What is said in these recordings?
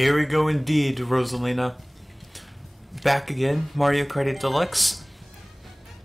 Here we go. Indeed, Rosalina. Back again, Mario Kart 8 Deluxe.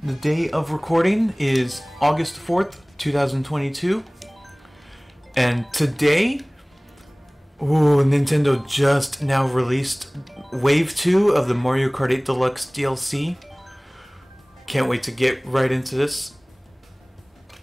The day of recording is August 4th, 2022. And today, ooh, Nintendo just now released Wave 2 of the Mario Kart 8 Deluxe DLC. Can't wait to get right into this.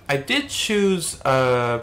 I did choose, uh,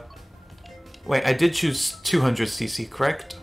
wait, I did choose 200cc, correct?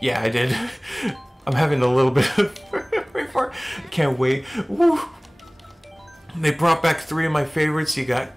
Yeah, I did. I'm having a little bit of before. Can't wait. Woo. They brought back three of my favorites. You got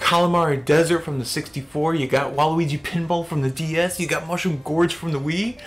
Kalimari Desert from the 64. You got Waluigi Pinball from the DS. You got Mushroom Gorge from the Wii.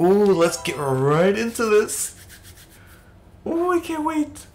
Ooh, let's get right into this. Ooh, I can't wait.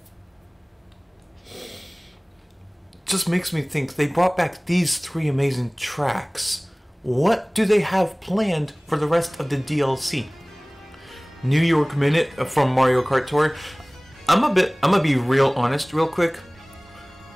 Just makes me think they brought back these three amazing tracks. What do they have planned for the rest of the DLC? New York Minute from Mario Kart Tour. I'm a bit I'm gonna be real honest real quick.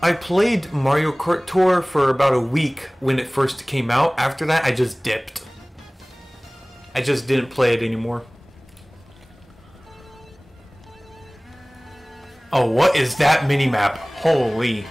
I played Mario Kart Tour for about a week when it first came out. After that, I just dipped. I just didn't play it anymore. Oh, what is that mini-map? Holy.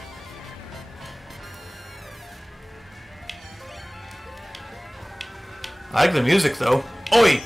I like the music though. Oi!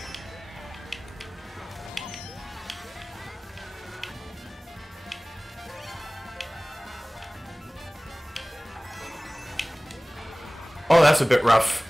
That's a bit rough.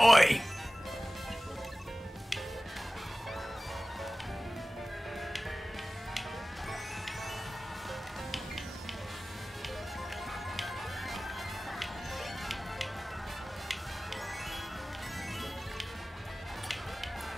Oi!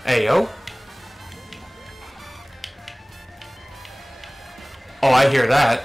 Hey, yo. Oh, I hear that.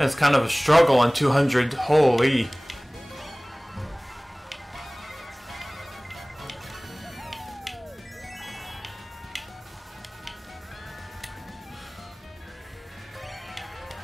That's kind of a struggle on 200. Holy.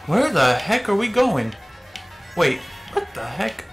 Where the heck are we going? Wait, what the heck?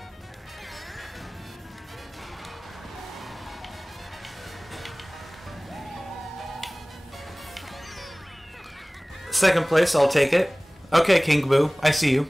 Second place, I'll take it. Okay, King Boo, I see you.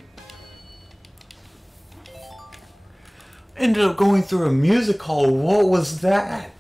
Ended up going through a music hall. What was that?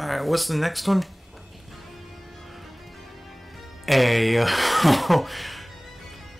Alright, what's the next one? A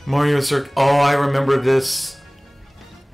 Mario Circuit. Oh, I remember this.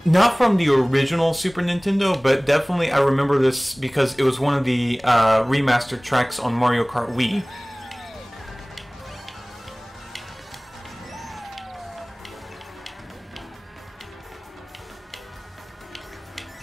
Not from the original Super Nintendo, but definitely I remember this because it was one of the uh, remastered tracks on Mario Kart Wii.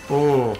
Oh.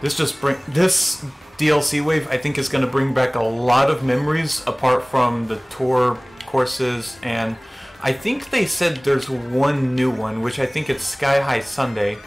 This just bring this DLC wave I think is going to bring back a lot of memories apart from the tour courses and I think they said there's one new one which I think it's Sky High Sundae.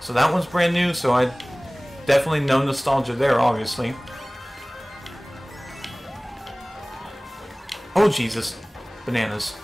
So that one's brand new so I definitely no nostalgia there obviously. Oh Jesus. Bananas.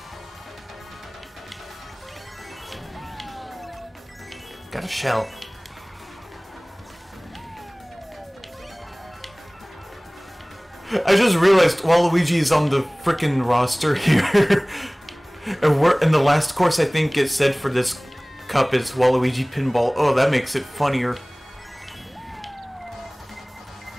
Shell. I just realized Waluigi's on the frickin' roster here. and we're in the last course I think it said for this cup is Waluigi Pinball. Oh, that makes it funnier.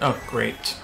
Oh, great.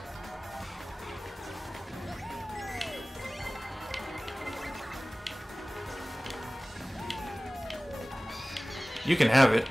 You can have it.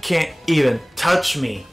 Can't even touch me.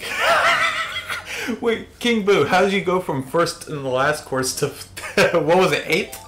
Wait, King Boo, how did you go from first in the last course to what was it, eighth?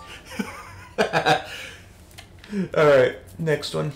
Alright, next one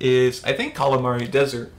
is I think Kalimari Desert.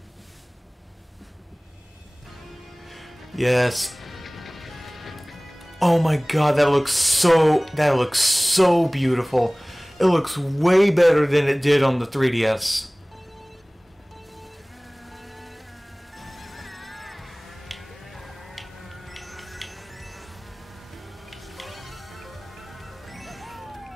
Yes. Oh my god, that looks so that looks so beautiful. It looks way better than it did on the 3DS.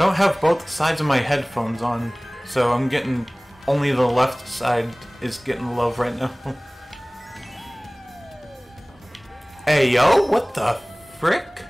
Don't have both sides of my headphones on, so I'm getting only the left side is getting love right now. hey yo, what the frick?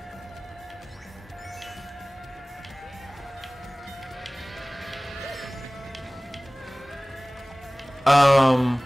Um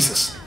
Jesus!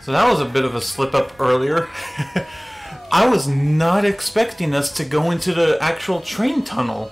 So that was a bit of a slip up earlier. I was not expecting us to go into the actual train tunnel.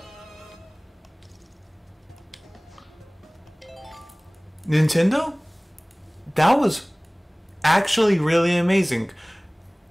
Nintendo? That was actually really amazing.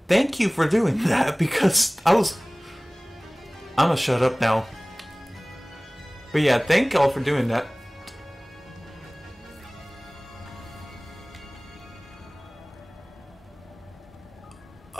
Thank you for doing that because I was. I'm gonna shut up now. But yeah, thank y'all for doing that.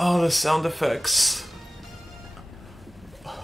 Oh, the sound effects.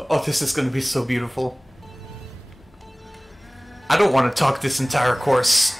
Oh, this is gonna be so beautiful. I don't want to talk this entire course.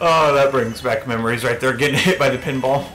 oh, that brings back memories right there, getting hit by the pinball.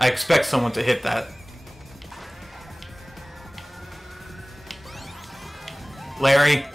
I expect someone to hit that. Larry.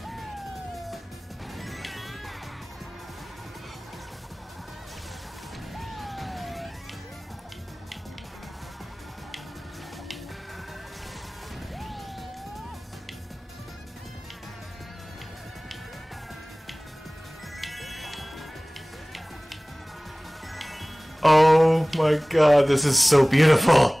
My god, this is so beautiful.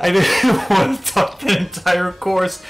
I didn't want to talk the entire course.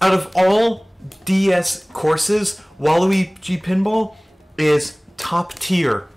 Out of all DS courses, Waluigi Pinball is top tier.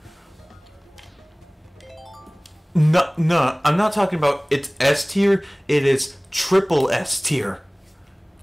No, no, I'm not talking about it's S tier, it is triple S tier.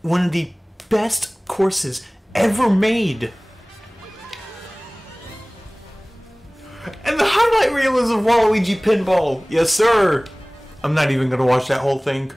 One of the best courses ever made. Of Waluigi Pinball. Yes, sir. I'm not even gonna watch that whole thing.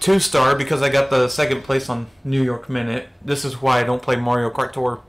Two star because I got the second place on New York Minute. This is why I don't play Mario Kart Tour.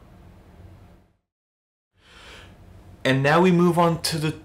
And now we move on to the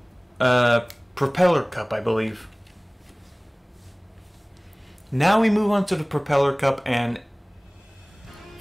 uh, Propeller Cup, I believe. Now we move on to the Propeller Cup, and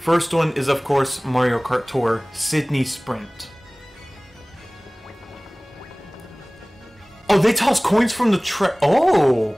first one is, of course, Mario Kart Tour Sydney Sprint. Oh, they toss coins from the track. Oh!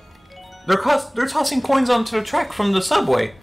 They're, they're tossing coins onto the track from the subway.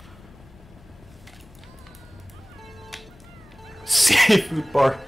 Seafood bar.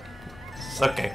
Okay.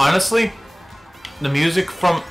Honestly, the music from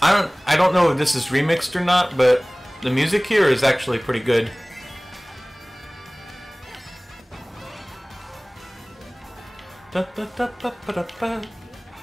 I don't I don't know if this is remixed or not, but the music here is actually pretty good.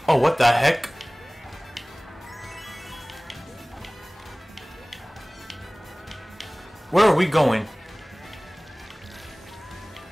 Oh, what the heck? Where are we going?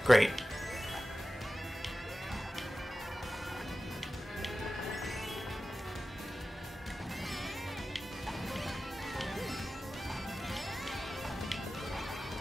Great.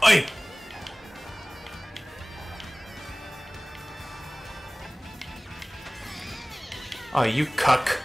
Oi! Oh, you cuck.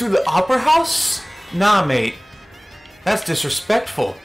Through the opera house? Nah, mate. That's disrespectful.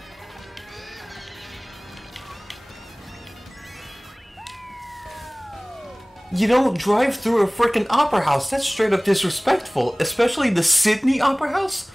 You don't drive through a freaking opera house. That's straight up disrespectful. Especially the Sydney Opera House?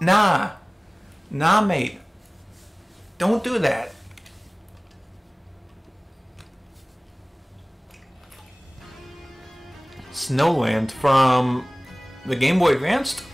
Nah. Nah, mate. Don't do that. Snowland from the Game Boy Advanced?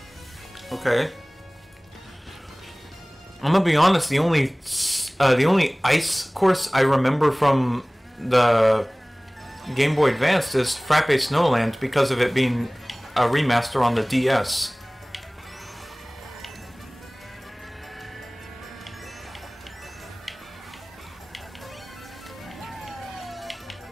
Okay. I'm gonna be honest. The only uh, the only ice course I remember from the Game Boy Advanced is Frappe Snowland because of it being a remaster on the DS.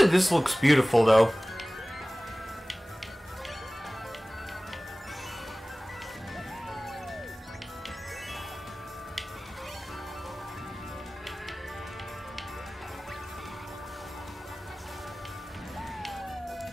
Honestly, this looks beautiful, though.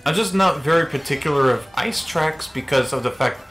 I'm just not very particular of ice tracks because of the fact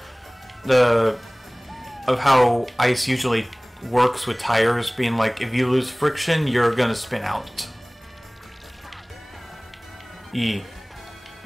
the of how ice usually works with tires being like if you lose friction you're gonna spin out. E.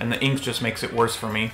And the ink just makes it worse for me.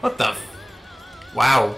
What the Wow.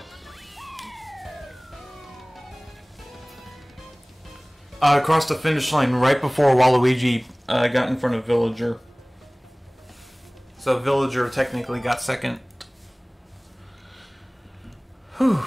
Uh, across the finish line right before Waluigi uh, got in front of Villager. So Villager technically got second. Whew.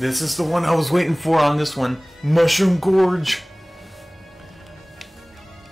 This is the one I was waiting for on this one. Mushroom Gorge.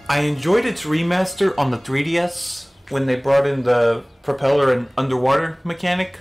I enjoyed its remaster on the 3DS when they brought in the propeller and underwater mechanic.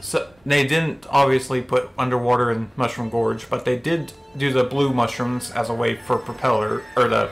So they didn't obviously put underwater in Mushroom Gorge, but they did do the blue mushrooms as a way for propeller or the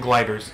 gliders.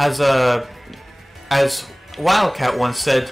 As a, as Wildcat once said,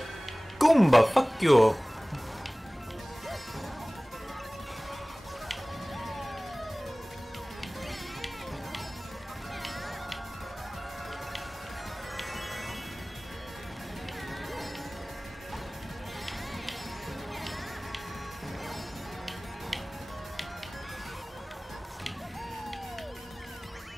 Goomba, fuck you.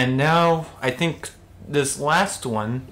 And now I think this last one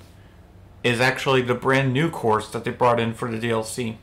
is actually the brand new course that they brought in for the DLC.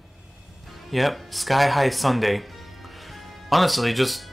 Yep, Sky High Sundae. Honestly, just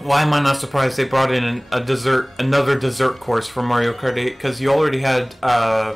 why am I not surprised they brought in a dessert, another dessert course for Mario Kart 8? Because you already had uh,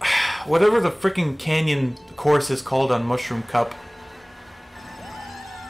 whatever the freaking canyon course is called on Mushroom Cup.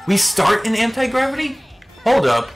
We start in anti gravity. Hold up.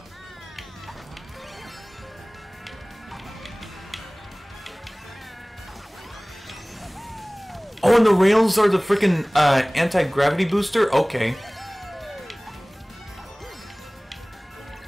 And the rails are the freaking uh, anti-gravity booster? Okay.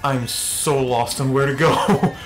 I'm so lost on where to go.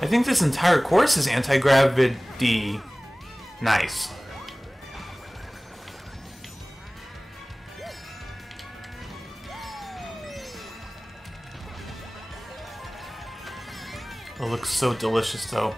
I think this entire course is anti-gravity. Nice. It looks so delicious though.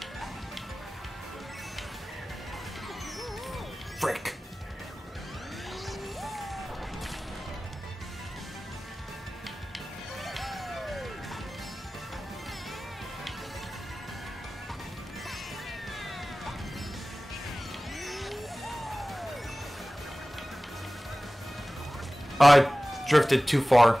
I drifted too far.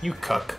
You cuck.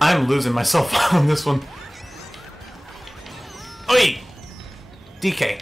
I'm losing myself on this one. Oi! DK.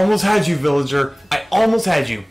Almost had you, villager. I almost had you.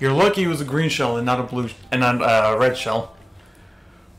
You're lucky it was a green shell and not a blue and not a uh, red shell.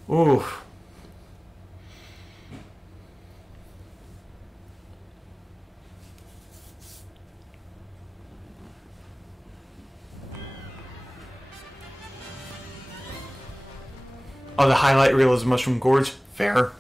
Ooh. Oh, the highlight reel is Mushroom Gorge. Fair.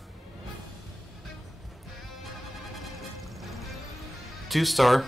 Two star,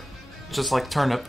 just like Turnip.